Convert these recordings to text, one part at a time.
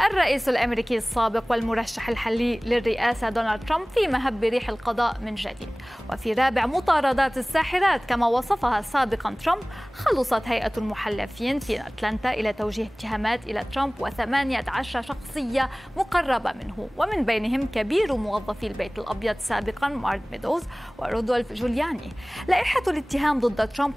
الرئيس الأمريكي السابق والمرشح الحالي للرئاسة دونالد ترامب في مهب ريح القضاء من جديد. وفي رابع مطاردات الساحرات كما وصفها سابقا ترامب خلصت هيئة المحلفين في أتلانتا إلى توجيه اتهامات إلى ترامب و18 شخصية مقربة منه. ومن بينهم كبير موظفي البيت الأبيض سابقا مارك ميدوز ورودولف جولياني. لائحة الاتهام ضد ترامب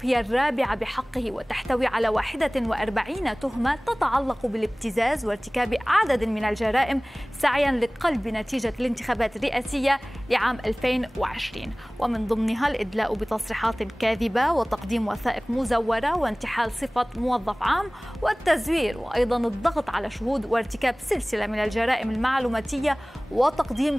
هي الرابعة بحقه وتحتوي على 41 تهمة تتعلق بالابتزاز وارتكاب عدد من الجرائم سعيا لقلب نتيجة الانتخابات الرئاسية لعام 2020 ومن ضمنها الإدلاء بتصريحات كاذبة وتقديم وثائق مزورة وانتحال صفة موظف عام والتزوير وأيضا الضغط على شهود وارتكاب سلسلة من الجرائم المعلوماتية وتقديم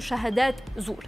شهادات زور.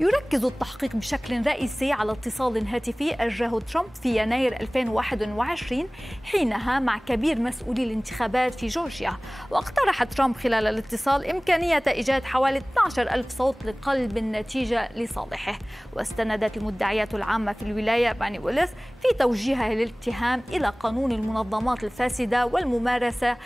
يركز التحقيق بشكل رئيسي على اتصال هاتفي أجراه ترامب في يناير 2021 حينها مع كبير مسؤولي الانتخابات في جورجيا. واقترح ترامب خلال الاتصال إمكانية إيجاد حوالي 12 ألف صوت لقلب النتيجة لصالحه. واستندت المدعيات العامة في الولاية باني ويلس في توجيهها للاتهام إلى قانون المنظمات الفاسدة والممارسة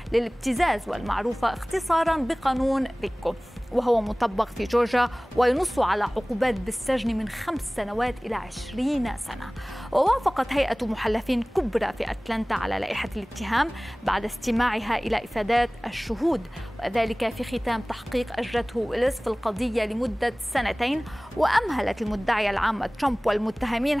للابتزاز والمعروفة اختصارا بقانون ريكو. وهو مطبق في جورجيا وينص على عقوبات بالسجن من خمس سنوات إلى عشرين سنة. ووافقت هيئة محلفين كبرى في أتلانتا على لائحة الاتهام بعد استماعها إلى إفادات الشهود وذلك في ختام تحقيق أجرته ويلس في القضية لمدة سنتين وأمهلت المدعية العامة ترامب والمتهمين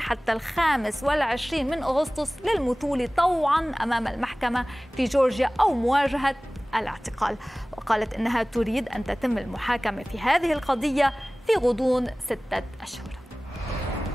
حتى الخامس والعشرين من أغسطس للمثول طوعا أمام المحكمة في جورجيا أو مواجهة الاعتقال وقالت انها تريد ان تتم المحاكمه في هذه القضية في غضون سته اشهر.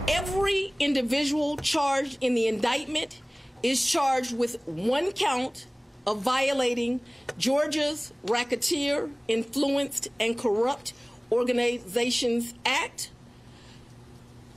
Every individual charged in the indictment is charged with one count of violating Georgia's Racketeer Influenced and Corrupt Organizations Act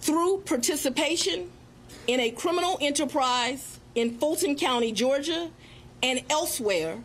through participation in a criminal enterprise in Fulton County, Georgia, and elsewhere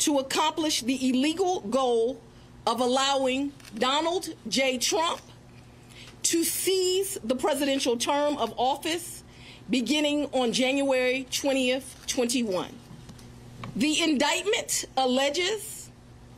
to accomplish the illegal goal of allowing Donald J. Trump to seize the presidential term of office beginning on January 20th, 21. The indictment alleges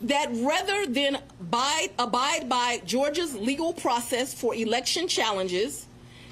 that rather than abide, abide by Georgia's legal process for election challenges,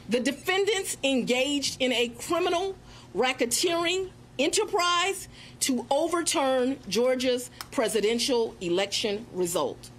the defendants engaged in a criminal racketeering enterprise to overturn Georgia's presidential election result.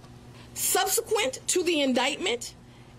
Subsequent to the indictment,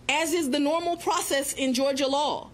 as is the normal process in Georgia law,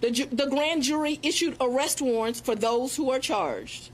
the, the grand jury issued arrest warrants for those who are charged.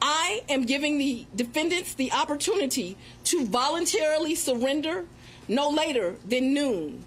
I am giving the defendants the opportunity to voluntarily surrender no later than noon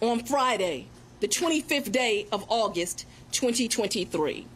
on Friday, the 25th day of August, 2023.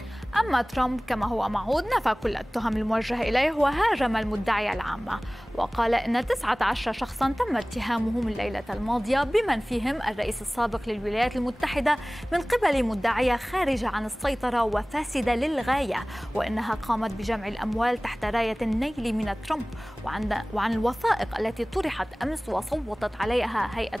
أما ترامب كما هو معهود نفى كل التهم الموجهة إليه وهاجم المدعية العامة وقال إن 19 شخصا تم اتهامهم الليلة الماضية بمن فيهم الرئيس السابق للولايات المتحدة من قبل مدعية خارجة عن السيطرة وفاسدة للغاية وإنها قامت بجمع الأموال تحت راية النيل من ترامب وعن, وعن الوثائق التي طرحت أمس وصوتت عليها هيئة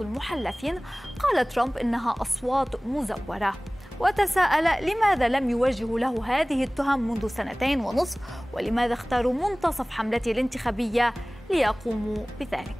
المحلفين قال ترامب إنها أصوات مزورة. وتساءل لماذا لم يوجهوا له هذه التهم منذ سنتين ونصف ولماذا اختاروا منتصف حملته الانتخابية ليقوموا بذلك.